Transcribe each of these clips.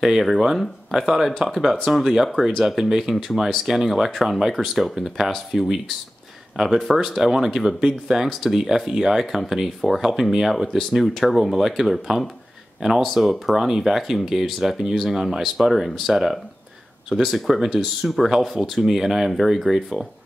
Hey everyone, I thought I'd talk about some of the upgrades I've been making to my scanning electron microscope in the past few weeks. Uh, but first, I want to give a big thanks to the FEI company for helping me out with this new turbomolecular pump and also a Pirani vacuum gauge that I've been using on my sputtering setup. So this equipment is super helpful to me and I am very grateful.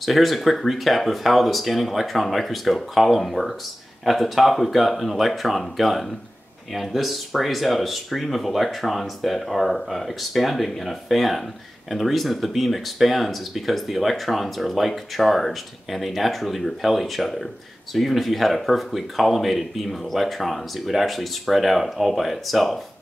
So here's a quick recap of how the scanning electron microscope column works. At the top we've got an electron gun and this sprays out a stream of electrons that are uh, expanding in a fan. And the reason that the beam expands is because the electrons are like charged and they naturally repel each other. So even if you had a perfectly collimated beam of electrons, it would actually spread out all by itself.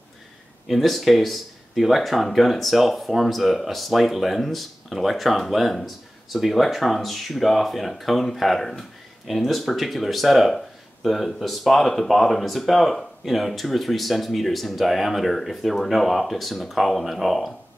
In this case, the electron gun itself forms a, a slight lens, an electron lens, so the electrons shoot off in a cone pattern. And in this particular setup, the, the spot at the bottom is about you know, two or three centimeters in diameter if there were no optics in the column at all.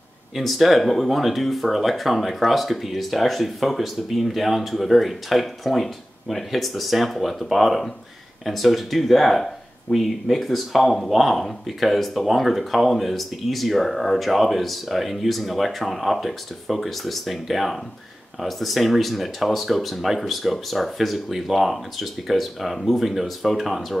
Instead, what we want to do for electron microscopy is to actually focus the beam down to a very tight point when it hits the sample at the bottom. And so to do that, we make this column long because the longer the column is, the easier our job is uh, in using electron optics to focus this thing down. Uh, it's the same reason that telescopes and microscopes are physically long. It's just because uh, moving those photons or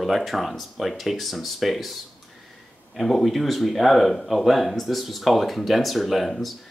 electrons like takes some space. And what we do is we add a, a lens. This was called a condenser lens.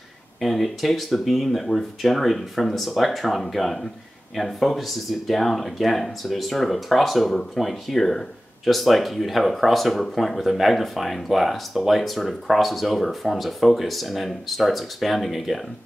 And it takes the beam that we've generated from this electron gun and focuses it down again. So there's sort of a crossover point here, just like you'd have a crossover point with a magnifying glass. The light sort of crosses over, forms a focus, and then starts expanding again.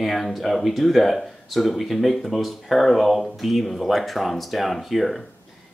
And uh, we do that so that we can make the most parallel beam of electrons down here.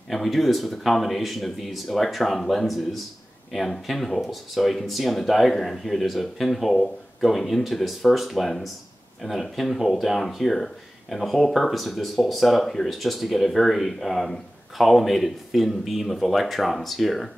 And we do this with a combination of these electron lenses and pinholes. So you can see on the diagram here, there's a pinhole going into this first lens, and then a pinhole down here. And the whole purpose of this whole setup here is just to get a very um, collimated thin beam of electrons here.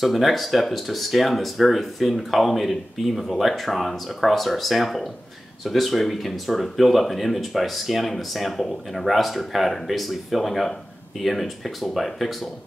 So the next step is to scan this very thin collimated beam of electrons across our sample. So this way we can sort of build up an image by scanning the sample in a raster pattern, basically filling up the image pixel by pixel.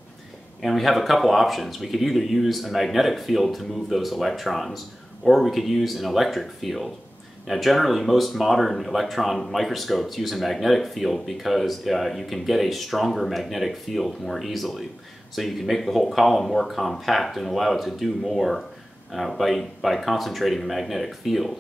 And we have a couple options. We could either use a magnetic field to move those electrons, or we could use an electric field. Now generally most modern electron microscopes use a magnetic field because uh, you can get a stronger magnetic field more easily. So you can make the whole column more compact and allow it to do more uh, by, by concentrating a magnetic field.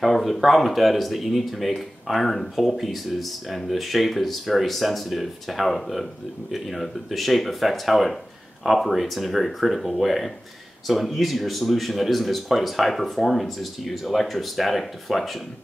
However, the problem with that is that you need to make iron pole pieces, and the shape is very sensitive to how the, you know the, the shape affects how it operates in a very critical way. So an easier solution that isn't as quite as high performance is to use electrostatic deflection.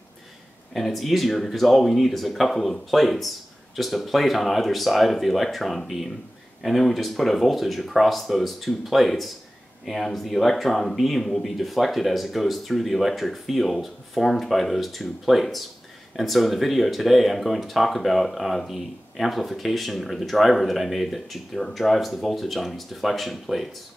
And it's easier because all we need is a couple of plates, just a plate on either side of the electron beam, and then we just put a voltage across those two plates, and the electron beam will be deflected as it goes through the electric field formed by those two plates. And so in the video today I'm going to talk about uh, the amplification or the driver that I made that drives the voltage on these deflection plates.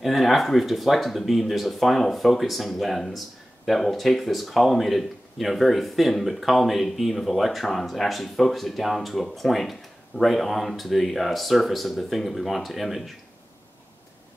And then after we've deflected the beam there's a final focusing lens that will take this collimated, you know, very thin but collimated beam of electrons and actually focus it down to a point right onto the uh, surface of the thing that we want to image.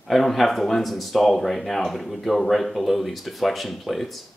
I don't have the lens installed right now, but it would go right below these deflection plates.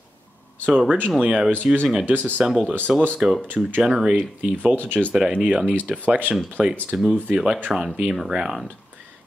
So originally I was using a disassembled oscilloscope to generate the voltages that I need on these deflection plates to move the electron beam around.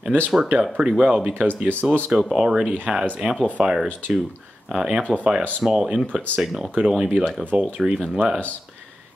And this worked out pretty well because the oscilloscope already has amplifiers to uh, amplify a small input signal, could only be like a volt or even less,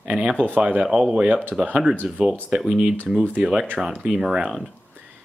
and amplify that all the way up to the hundreds of volts that we need to move the electron beam around.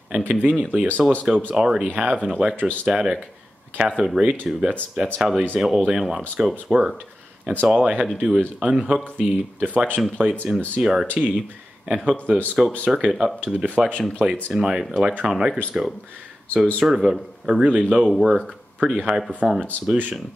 And conveniently, oscilloscopes already have an electrostatic cathode ray tube. That's, that's how these old analog scopes worked. And so all I had to do is unhook the deflection plates in the CRT and hook the scope circuit up to the deflection plates in my electron microscope. So it was sort of a, a really low work, pretty high performance solution.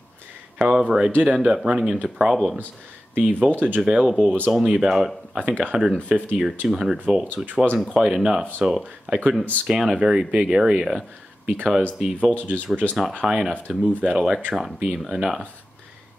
However, I did end up running into problems the voltage available was only about, I think, 150 or 200 volts, which wasn't quite enough. So I couldn't scan a very big area because the voltages were just not high enough to move that electron beam enough.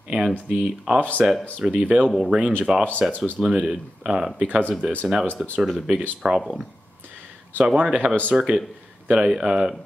And the offsets, or the available range of offsets, was limited uh, because of this, and that was the, sort of the biggest problem. So I wanted to have a circuit that I uh,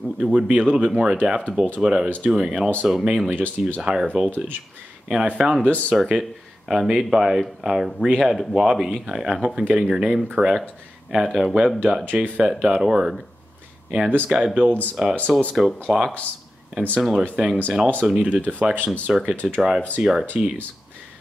would be a little bit more adaptable to what I was doing, and also mainly just to use a higher voltage. And I found this circuit uh, made by uh, Riad Wahby. I, am hoping getting your name correct at uh, web.jfet.org. And this guy builds uh, oscilloscope clocks and similar things, and also needed a deflection circuit to drive CRTs.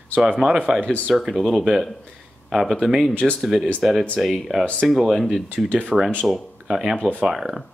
So I've modified his circuit a little bit, uh, but the main gist of it is that it's a, a single-ended to differential uh, amplifier.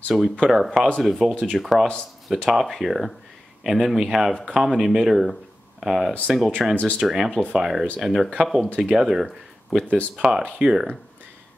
So we put our positive voltage across the top here, and then we have common emitter uh, single transistor amplifiers, and they're coupled together with this pot here.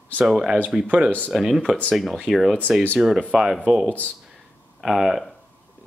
So as we put a, an input signal here, let's say 0 to 5 volts, uh,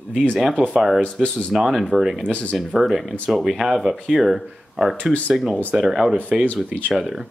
these amplifiers, this is non-inverting and this is inverting. And so what we have up here are two signals that are out of phase with each other.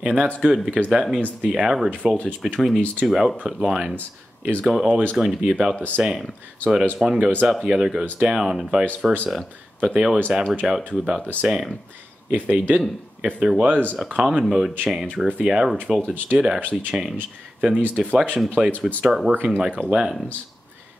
And that's good because that means that the average voltage between these two output lines is go always going to be about the same. So that as one goes up, the other goes down and vice versa, but they always average out to about the same. If they didn't, if there was a common mode change, or if the average voltage did actually change, then these deflection plates would start working like a lens.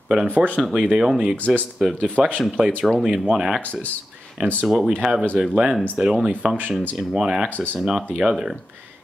But unfortunately, they only exist, the deflection plates are only in one axis. And so what we'd have is a lens that only functions in one axis and not the other.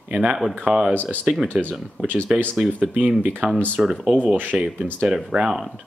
And that would cause astigmatism, which is basically if the beam becomes sort of oval shaped instead of round.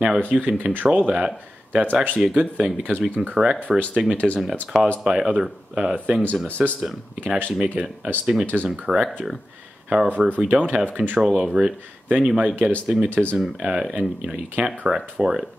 Now, if you can control that, that's actually a good thing because we can correct for astigmatism that's caused by other uh, things in the system. We can actually make an astigmatism corrector. However, if we don't have control over it, then you might get astigmatism uh, and you know you can't correct for it.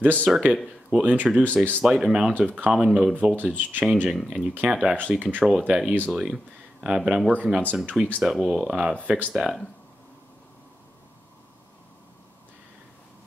This circuit will introduce a slight amount of common mode voltage changing and you can't actually control it that easily. Uh, but I'm working on some tweaks that will uh, fix that.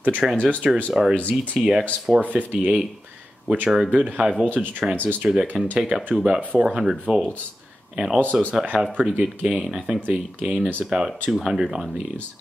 The transistors are ZTX458, which are a good high voltage transistor that can take up to about 400 volts and also have pretty good gain. I think the gain is about 200 on these.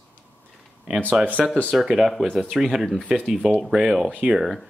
And so I've set the circuit up with a 350 volt rail here,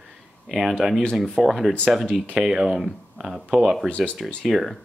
and I'm using 470 k ohm uh, pull-up resistors here.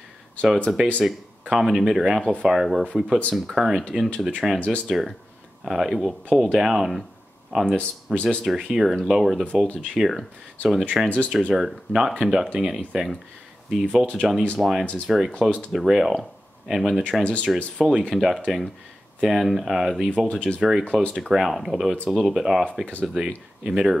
So it's a basic common emitter amplifier where if we put some current into the transistor, uh, it will pull down on this resistor here and lower the voltage here. So when the transistors are not conducting anything, the voltage on these lines is very close to the rail. And when the transistor is fully conducting, then uh, the voltage is very close to ground, although it's a little bit off because of the emitter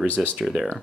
resistor there.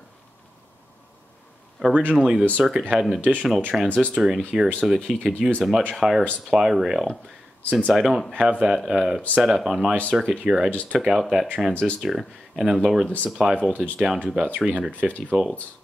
Originally, the circuit had an additional transistor in here so that he could use a much higher supply rail. Since I don't have that uh, set up on my circuit here, I just took out that transistor and then lowered the supply voltage down to about 350 volts.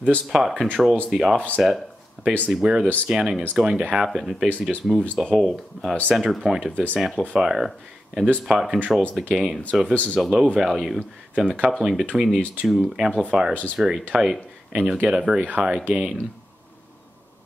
This pot controls the offset basically where the scanning is going to happen. It basically just moves the whole uh, center point of this amplifier. And this pot controls the gain. So if this is a low value, then the coupling between these two amplifiers is very tight and you'll get a very high gain.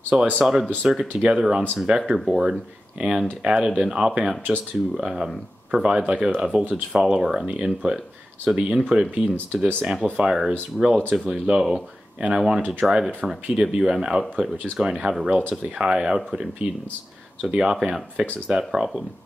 So I soldered the circuit together on some vector board and added an op amp just to um, provide like a, a voltage follower on the input. So the input impedance to this amplifier is relatively low and I wanted to drive it from a PWM output, which is going to have a relatively high output impedance. So the op amp fixes that problem.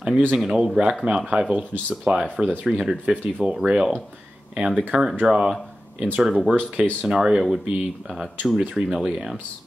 I'm using an old rack mount high voltage supply for the 350 volt rail, and the current draw in sort of a worst case scenario would be uh, 2 to 3 milliamps.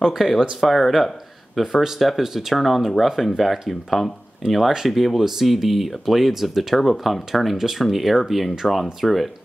Okay, let's fire it up. The first step is to turn on the roughing vacuum pump, and you'll actually be able to see the blades of the turbo pump turning just from the air being drawn through it.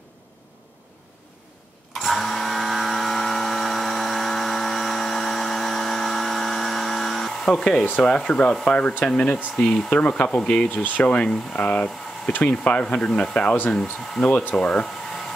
Okay, so after about five or ten minutes, the thermocouple gauge is showing uh, between 500 and 1,000 millitorr,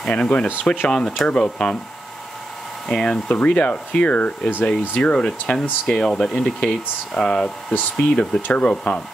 and I'm going to switch on the turbo pump. And the readout here is a 0 to 10 scale that indicates uh, the speed of the turbo pump.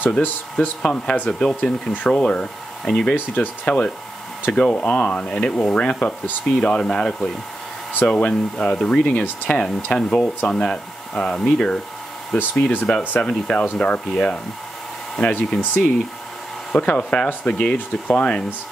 So this, this pump has a built-in controller, and you basically just tell it to go on, and it will ramp up the speed automatically. So when uh, the reading is 10, 10 volts on that uh, meter, the speed is about 70,000 RPM. And as you can see, look how fast the gauge declines.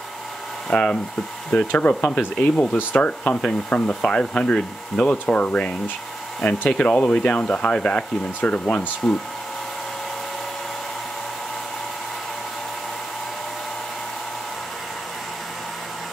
Um, the, the, turbo pump is able to start pumping from the 500 millitorr range and take it all the way down to high vacuum in sort of one swoop.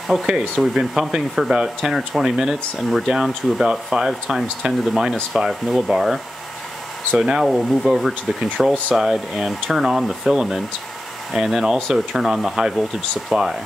Okay, so we've been pumping for about 10 or 20 minutes and we're down to about 5 times 10 to the minus 5 millibar. So now we'll move over to the control side and turn on the filament and then also turn on the high voltage supply.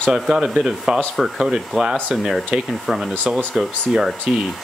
So I've got a bit of phosphor coated glass in there taken from an oscilloscope CRT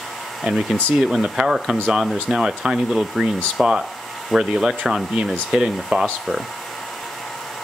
and we can see that when the power comes on there's now a tiny little green spot where the electron beam is hitting the phosphor.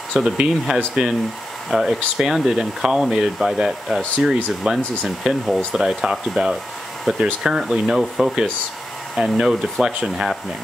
So the beam has been uh, expanded and collimated by that uh, series of lenses and pinholes that I talked about, but there's currently no focus and no deflection happening.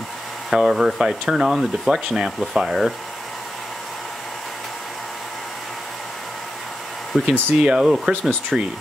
However, if I turn on the deflection amplifier, we can see a little Christmas tree.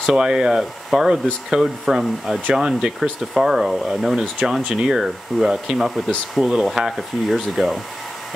So I uh, borrowed this code from uh, John De Cristofaro, uh, known as Johngineer, who uh, came up with this cool little hack a few years ago.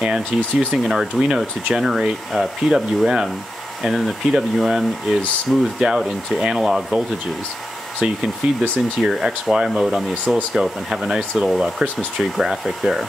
And he's using an Arduino to generate uh, PWM, and then the PWM is smoothed out into analog voltages. So you can feed this into your XY mode on the oscilloscope and have a nice little uh, Christmas tree graphic there.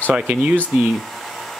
So I can use the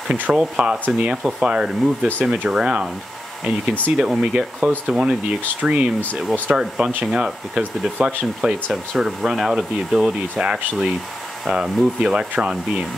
control pots in the amplifier to move this image around and you can see that when we get close to one of the extremes it will start bunching up because the deflection plates have sort of run out of the ability to actually uh, move the electron beam.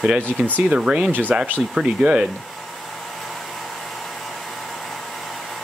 But as you can see the range is actually pretty good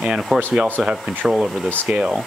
and of course we also have control over the scale.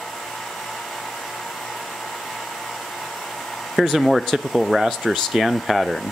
Here's a more typical raster scan pattern.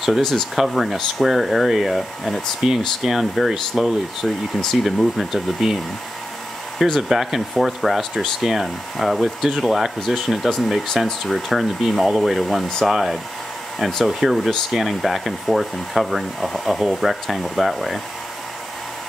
So this is covering a square area and it's being scanned very slowly so that you can see the movement of the beam. Here's a back and forth raster scan. Uh, with digital acquisition it doesn't make sense to return the beam all the way to one side. And so here we're just scanning back and forth and covering a, a whole rectangle that way.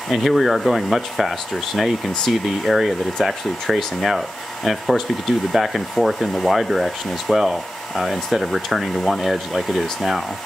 And here we are going much faster, so now you can see the area that it's actually tracing out. And of course we could do the back and forth in the y direction as well, uh, instead of returning to one edge like it is now.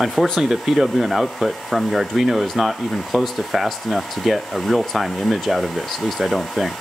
Unfortunately, the PWM output from your Arduino is not even close to fast enough to get a real-time image out of this, at least I don't think.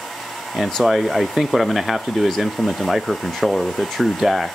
And so I, I think what I'm going to have to do is implement a microcontroller with a true DAC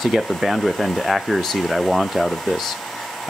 to get the bandwidth and the accuracy that I want out of this.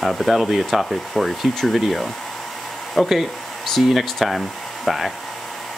Uh, but that'll be a topic for a future video. Okay, see you next time. Bye.